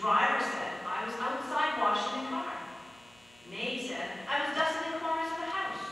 Driver said, I was outside washing the car. Maid said, I was dusting the corners of the house.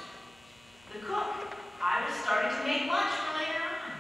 The cook, I was starting to make lunch for later on.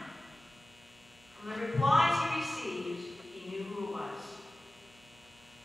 From the replies he received, he knew who it was.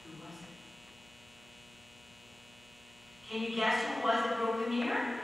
Who was it? Can you guess who it was that broke the mirror?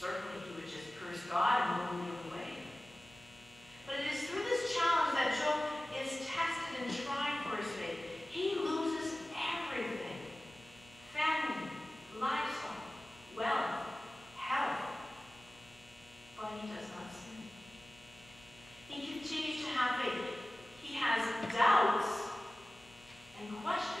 certainly he would just curse God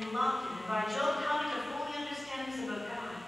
and loved him. And by Job coming to fully understand this about God,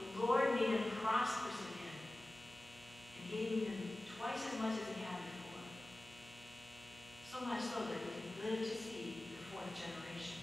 the Lord made him prosperous again and gave him twice as much as he had before. So much so that he could live to see the fourth generation.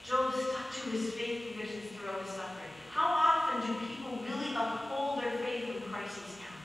Job stuck to his faith convictions throughout his suffering. How often do people really uphold their faith when crises come?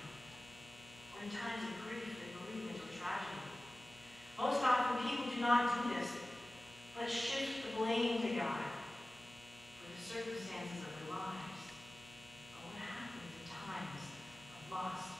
Or in times of grief, and believe until tragedy. Most often people do not do this. Let's shift the blame to God for the circumstances of our lives, for what happens at times of loss.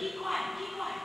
Keep quiet. Keep quiet.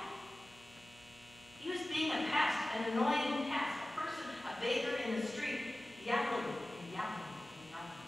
He was being a pest, an annoying pest, a person, a beggar in the street, yelling and yelling and yelling.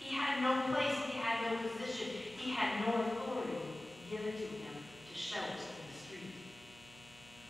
He had no place. He had no position. He had no authority given to him to shout in the street.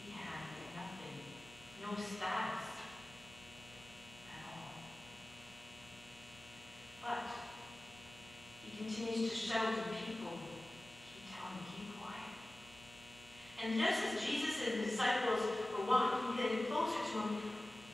He had nothing, no status. But he continues to shout to people And just as Jesus and the disciples were walking, getting closer to him,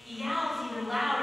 he yells even louder.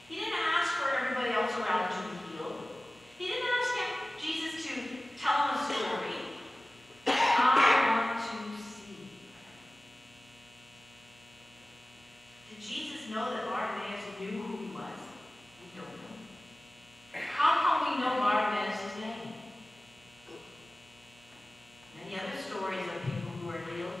stories of people who are healed.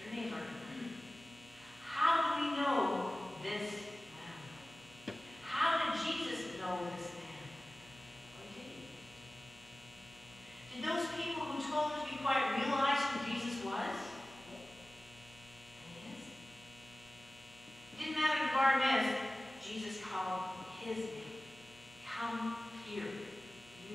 Their names aren't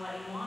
what you want.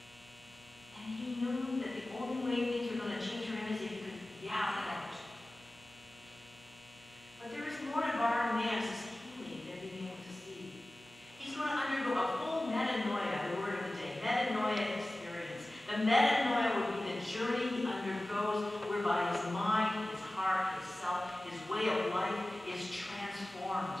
metanoia experience. The metanoia would be the journey he undergoes whereby his mind, his heart, his self, his way of life is transformed.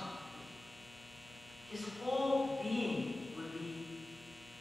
His whole being would be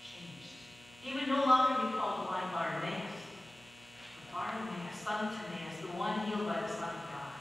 changed. He would no longer be called blind Bartimaeus, but Bartimaeus, son of Timaeus, the one healed by the Son of God.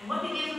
And what begins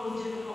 followed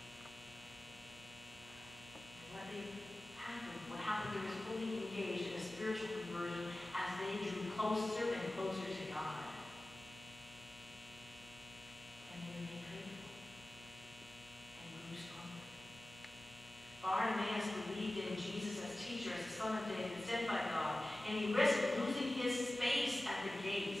Bartimaeus believed in Jesus as teacher, as the son of David, sent by God, and he risked losing his space at the gate.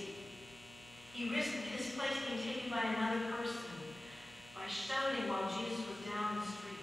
He risked his place being taken by another person by shouting while Jesus was down the street.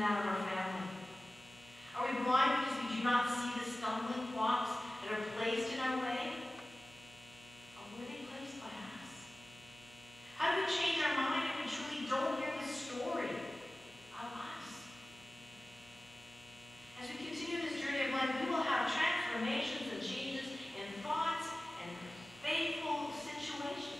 that of our family.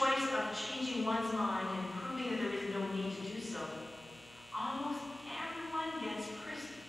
choice of changing one's mind and proving that there is no need to do so, almost everyone gets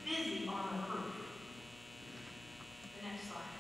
busy on the proof. The next slide.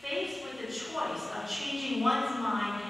Faced with the choice of changing one's mind